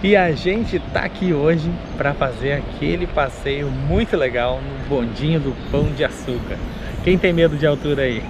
E a gente tá aqui hoje para fazer aquele passeio muito legal no bondinho do Pão de Açúcar. Quem tem medo de altura aí?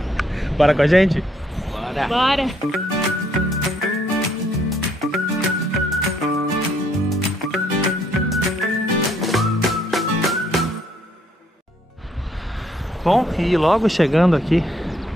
Bora com a gente? Bora! Bora! Bom, e logo chegando aqui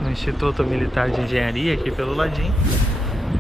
no Instituto Militar de Engenharia, aqui pelo ladinho,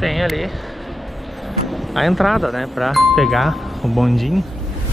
tem ali a entrada, né, pra pegar o bondinho.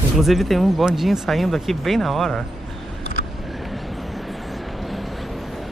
Inclusive tem um bondinho saindo aqui bem na hora.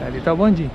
Ali tá o bondinho.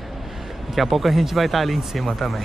Daqui a pouco a gente vai estar tá ali em cima também.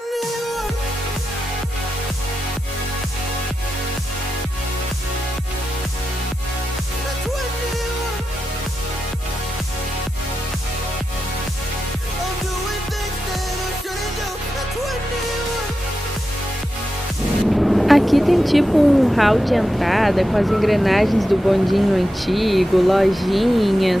Hall de entrada com as engrenagens do bondinho antigo, lojinhas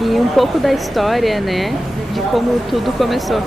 e um pouco da história, né, de como tudo começou.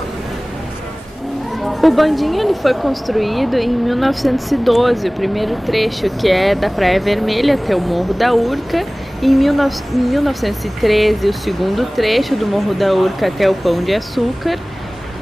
O bondinho ele foi construído em 1912, o primeiro trecho que é da Praia Vermelha até o Morro da Urca, em 1913 o segundo trecho do Morro da Urca até o Pão de Açúcar,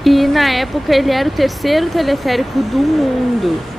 e na época ele era o terceiro teleférico do mundo.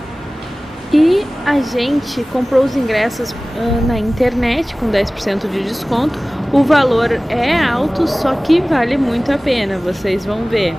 E a gente comprou os ingressos uh, na internet com 10% de desconto. O valor é alto, só que vale muito a pena, vocês vão ver.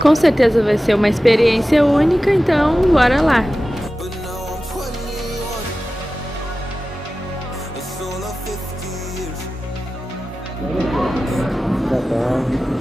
Com certeza vai ser uma experiência única, então bora lá!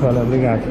Valeu, obrigado.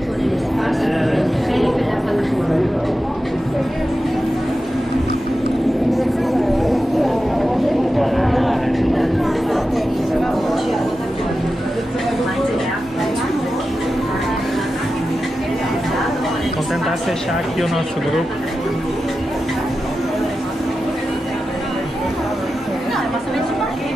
Tentar fechar aqui o nosso grupo.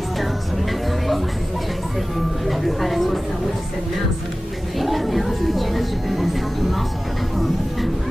Estamos muito felizes em te receber. Para sua saúde e segurança, fique atento às medidas de prevenção do nosso protocolo.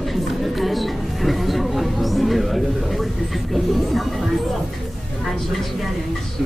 Quem se protege, protege a todos. Curta essa experiência ao máximo. A gente garante,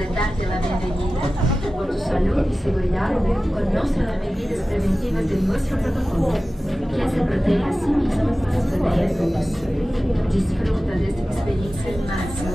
contentos de darte la bienvenida. Por tu salud y seguridad, conoce las medidas preventivas de nuestro protocolo. Que se proteja a sí mismo, proteja a todos. Disfruta de esta experiencia máxima.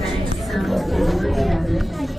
Garantizamos que es.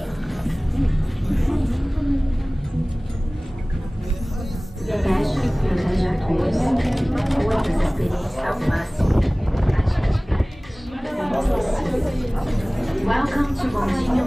Welcome to Bondinho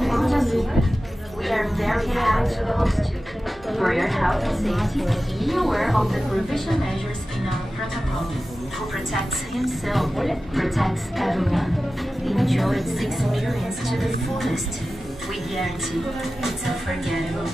protocol. Who protects himself, protects everyone. Enjoy this experience to the fullest. We guarantee it's unforgettable.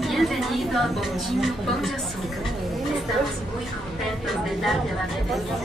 Bienvenido a Bondinho Pão de Açúcar. Estamos muy contentos de darte la bienvenida.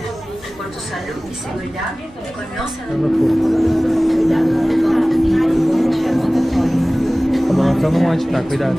Por tu salud y seguridad, conoce la... Tá balançando um monte, tá? Cuidado.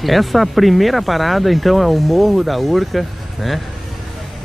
Dia, Essa primeira parada então é o Morro da Urca, né?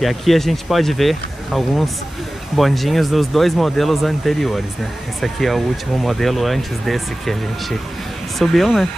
E aqui a gente pode ver alguns bondinhos dos dois modelos anteriores, né? Esse aqui é o último modelo antes desse que a gente subiu, né?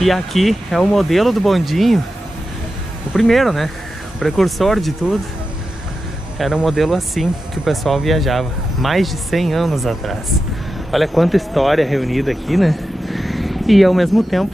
E aqui é o modelo do bondinho o primeiro, né? O precursor de tudo. Era um modelo assim que o pessoal viajava, mais de 100 anos atrás. Olha quanta história reunida aqui, né? E ao mesmo tempo,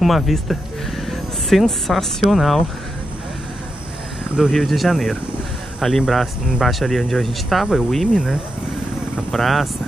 uma vista sensacional do Rio de Janeiro. Ali embaixo, ali onde a gente estava, é o IME, né? A praça,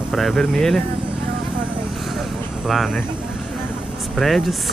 a Praia Vermelha. Lá, né? Os prédios.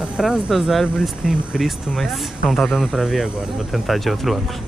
Atrás das árvores tem o Cristo, mas não tá dando pra ver agora. Vou tentar de outro ângulo.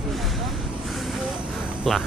Lá.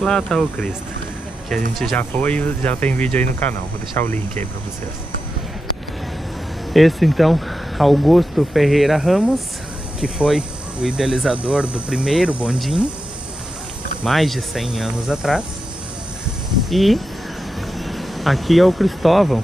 Lá tá o Cristo. Que a gente já foi e já tem vídeo aí no canal. Vou deixar o link aí pra vocês. Esse então, Augusto Ferreira Ramos, que foi o idealizador do primeiro bondinho, mais de 100 anos atrás. E aqui é o Cristóvão,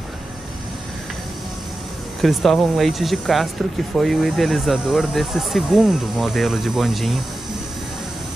Cristóvão Leite de Castro, que foi o idealizador desse segundo modelo de bondinho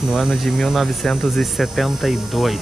no ano de 1972.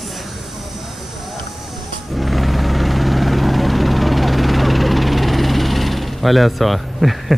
Olha só,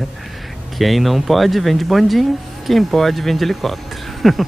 quem não pode vende bondinho, quem pode vende helicóptero.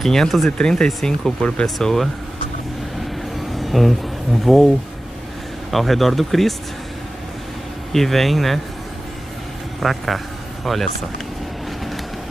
535 por pessoa, um, voo ao redor do Cristo e vem, né, pra cá. Olha só.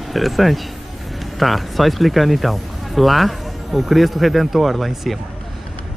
Interessante. Tá, só explicando então. Lá, o Cristo Redentor, lá em cima.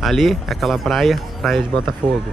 Ali, aquela praia, praia de Botafogo.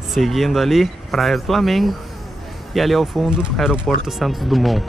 Seguindo ali, praia do Flamengo. E ali ao fundo, aeroporto Santos Dumont.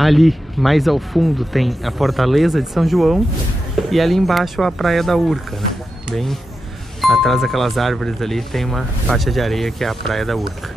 Ali, mais ao fundo, tem a Fortaleza de São João e ali embaixo a Praia da Urca, né? Bem atrás daquelas árvores ali tem uma faixa de areia que é a Praia da Urca.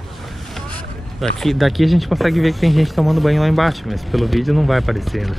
Daqui, daqui a gente consegue ver que tem gente tomando banho lá embaixo, mas pelo vídeo não vai aparecer, né?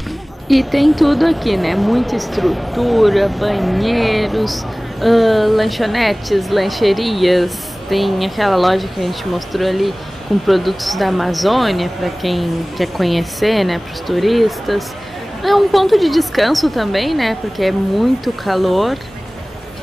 E tem tudo aqui, né? Muita estrutura, banheiros, uh, lanchonetes, lancherias. Tem aquela loja que a gente mostrou ali com produtos da Amazônia para quem quer conhecer, né, para os turistas. É um ponto de descanso também, né, porque é muito calor.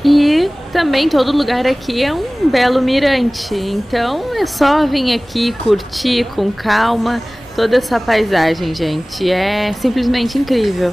E também todo lugar aqui é um belo mirante. Então é só vir aqui curtir com calma toda essa paisagem, gente. É simplesmente incrível.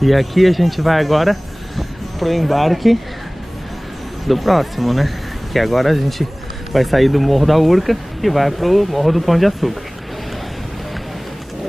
E aqui a gente vai agora pro embarque do próximo, né? Que agora a gente vai sair do Morro da Urca e vai pro Morro do Pão de Açúcar.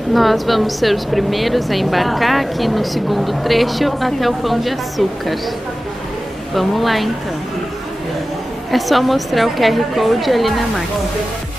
Nós vamos ser os primeiros a embarcar aqui no segundo trecho até o Pão de Açúcar. Vamos lá então. É só mostrar o QR Code ali na máquina.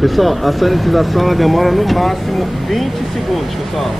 Pessoal, a sanitização demora no máximo 20 segundos, pessoal.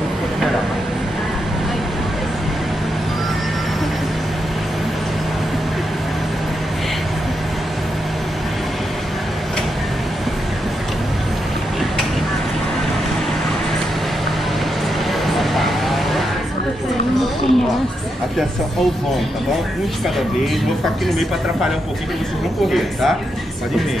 Atenção ao vão, tá bom? Um de cada vez. Vou ficar aqui no meio para atrapalhar um pouquinho para vocês não correr, tá? Pode ir meio.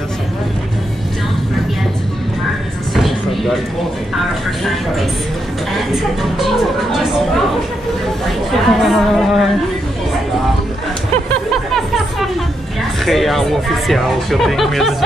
Real oficial que eu tenho medo de.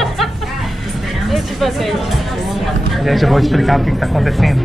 Gente, eu vou explicar o que está acontecendo.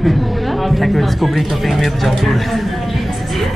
É que eu descobri que eu tenho medo de altura.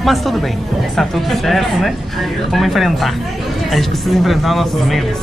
Mas tudo bem, está tudo certo, né? Vamos enfrentar. A gente precisa enfrentar nossos medos.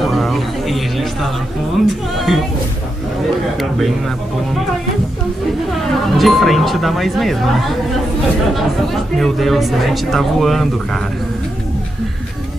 Uau. E a gente tá no fundo. Bem na ponta. De frente dá mais medo, né? Meu Deus, a gente tá voando, cara.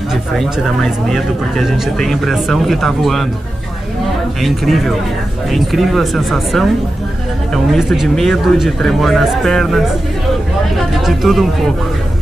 De frente dá mais medo porque a gente tem a impressão que tá voando. É incrível. É incrível a sensação. É um misto de medo, de tremor nas pernas, de tudo um pouco.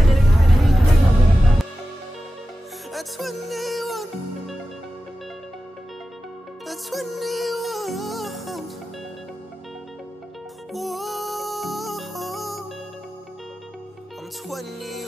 I'm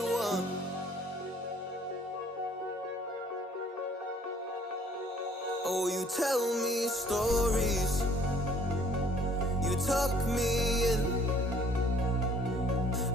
tuck me in.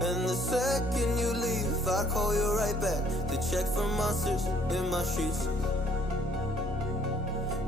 And the second you leave, I call you right back to check for monsters in my sheets.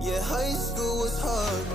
Yeah, high school was hard.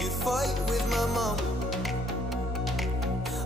You'd fight with my mom.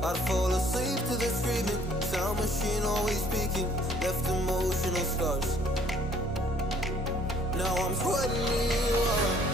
I'd fall asleep to the screaming, sound machine always speaking, left emotional scars. Now I'm 21,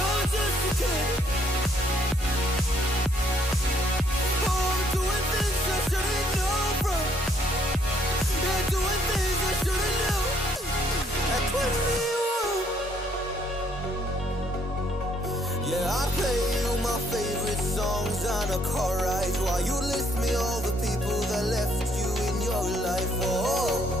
a car ride while you list me all the people that left you in your life. Oh,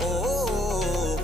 oh.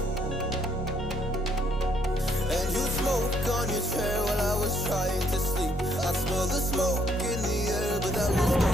And you smoke on your chair while I was trying to sleep. I smell the smoke in the air, but that was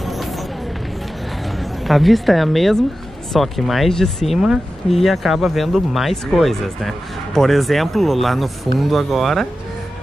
A vista é a mesma, só que mais de cima e acaba vendo mais coisas, né? Por exemplo, lá no fundo agora,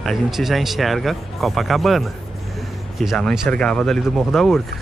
a gente já enxerga Copacabana, que já não enxergava dali do Morro da Urca.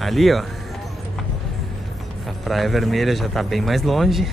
Ali, ó, a Praia Vermelha já tá bem mais longe.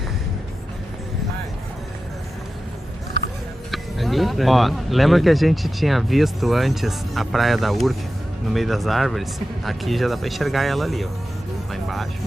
Ali, Ó, mim, lembra ele- que a gente tinha visto antes a Praia da Urca, no meio das árvores? Aqui já dá pra enxergar ela ali, ó, lá embaixo.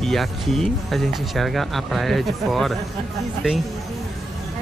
E aqui a gente enxerga a praia de fora. Tem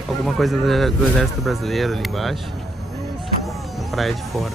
alguma coisa do, do exército brasileiro ali embaixo. A praia de fora.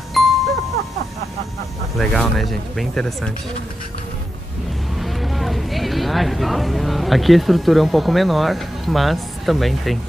Legal, né, gente? Bem interessante. Aqui a estrutura é um pouco menor, mas também tem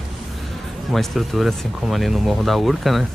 uma estrutura assim como ali no Morro da Urca, né?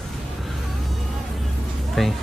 Tem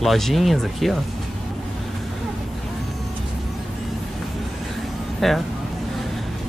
lojinhas aqui, ó. É.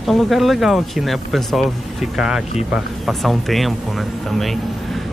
É um lugar legal aqui, né? Pro pessoal ficar aqui para passar um tempo, né? Também.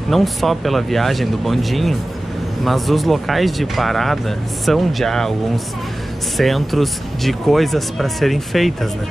Não só pela viagem do bondinho, mas os locais de parada são já alguns centros de coisas para serem feitas, né?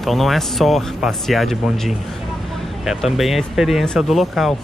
Então não é só passear de bondinho, é também a experiência do local.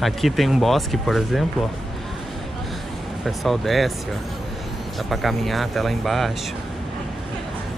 Aqui tem um bosque, por exemplo, ó. O pessoal desce, ó. Dá para caminhar até lá embaixo.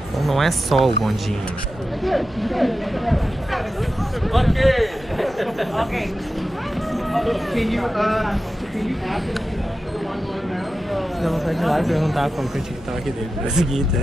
Então não é só o bondinho. Dá vontade de ir lá e perguntar qual que é o TikTok dele pra seguir, tá?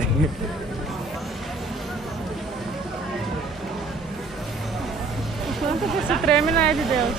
O quanto que se treme não é de Deus.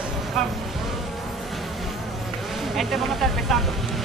Este vamos a estar empezando.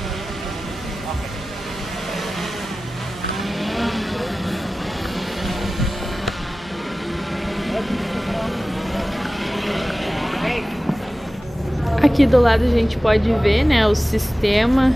Aqui do lado a gente pode ver, né, o sistema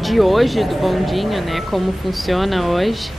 de hoje do bondinho, né, como funciona hoje.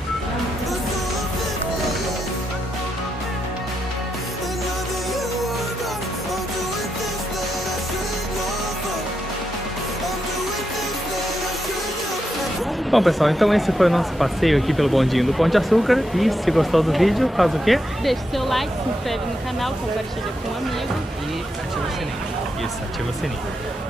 Bom pessoal, então esse foi o nosso passeio aqui pelo bondinho do Pão de Açúcar e se gostou do vídeo, faz o quê? Deixa seu like, se inscreve no canal, compartilha com um amigo. E ativa o sininho. Isso, ativa o sininho.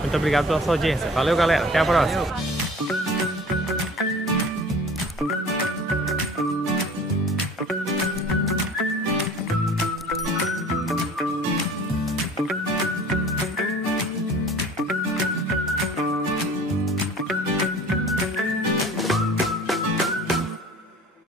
Muito obrigado pela sua audiência. Valeu galera, até a próxima.